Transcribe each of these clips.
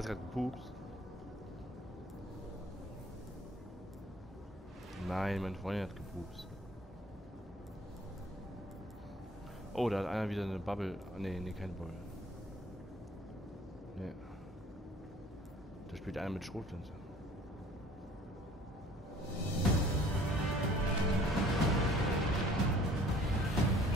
Du gerade gepupst? Nein, meine Freundin hat gepupst. Oh, da hat einer wieder eine Bubble. Ne, ne, keine Bubble. Ne. Da spielt einer mit Schrotflinte.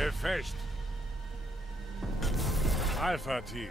Gefecht. Alpha-Team.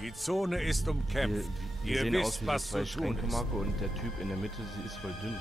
Die Zone ist umkämpft. Wir, wir Ihr sehen wisst, aus wie was zu tun ist. Schränkemarke und der Typ in der Mitte, sie ist voll dünn.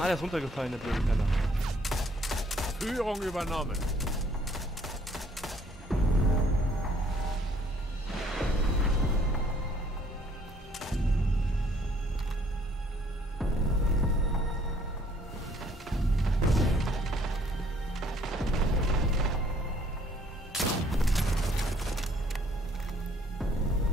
Ah, der ist runtergefallen, der blöde Penner. Führung übernommen.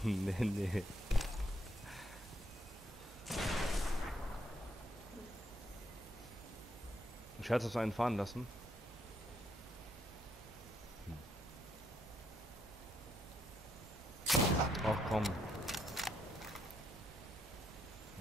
nee, nee. Scherz, hast du einen fahren lassen? Ach komm.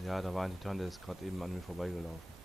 Ja, da war ein Titan, der ist gerade eben an mir vorbeigelaufen.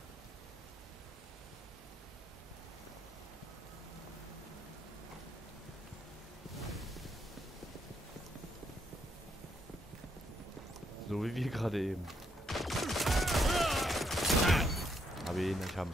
So wie wir gerade eben. Hab ihn, ich hab ihn.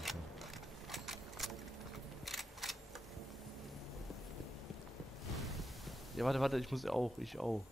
Ja, warte, warte, ich muss auch, ich auch.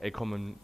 Ey, komm,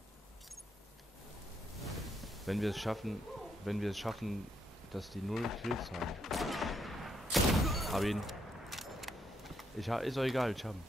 wenn wir es schaffen, wenn wir es schaffen, dass die null Kills haben. Hab ihn. Ich ha ist doch egal, ich hab ihn.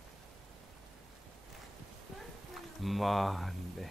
Mann, ey.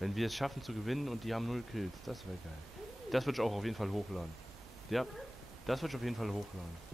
Wenn wir es schaffen zu gewinnen und die haben null Kills, das wäre geil. Das würde ich auch auf jeden Fall hochladen. Ja, das würde ich auf jeden Fall hochladen.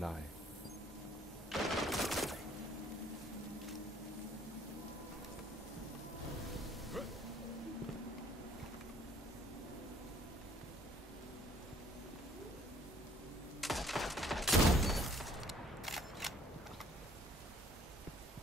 Nein.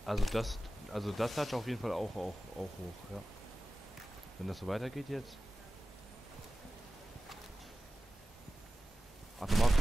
Also das, also das hat auf jeden Fall auch, auch, auch hoch, ja. Wenn das so weitergeht jetzt. Ach, Mark.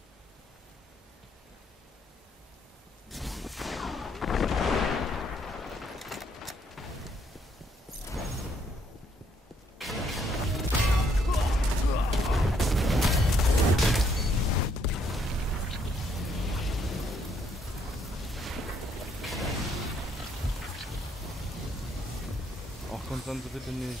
Ach, Konstanze, bitte nicht.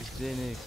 Ich sehe nichts.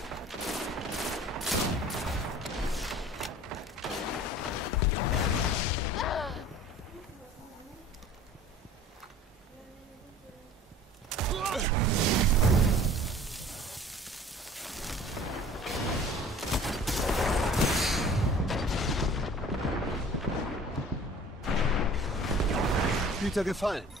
Güter gefallen.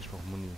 Ich brauche Muni.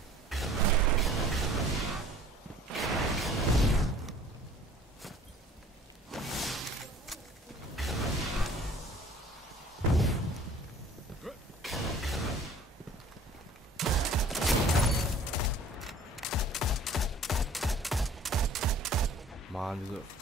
Mann, wieso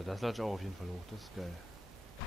Alter, das ich auch auf jeden Fall hoch. Das ist geil.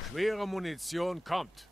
Schwere Munition kommt.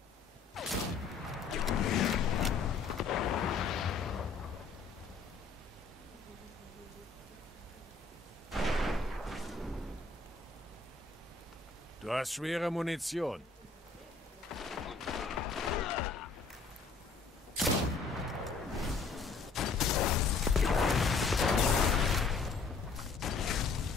Du hast schwere Munition.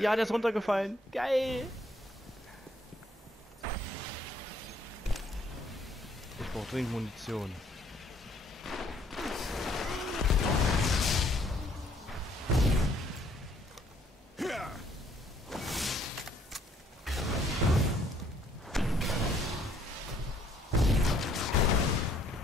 Ja, der ist runtergefallen. Geil. Ich brauche dringend Munition.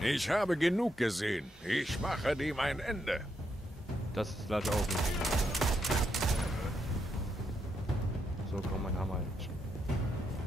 Ich habe genug gesehen. Ich mache dem ein Ende. Das ist leider auch nicht.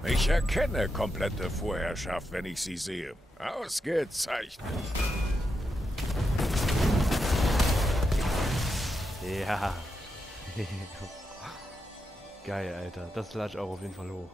Ich erkenne komplette Vorherrschaft, wenn ich sie sehe. Ausgezeichnet. Ja. Geil, Alter. Das ich auch auf jeden Fall hoch.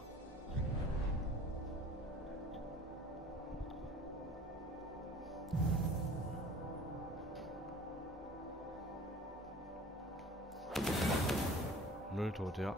Null tot, ja.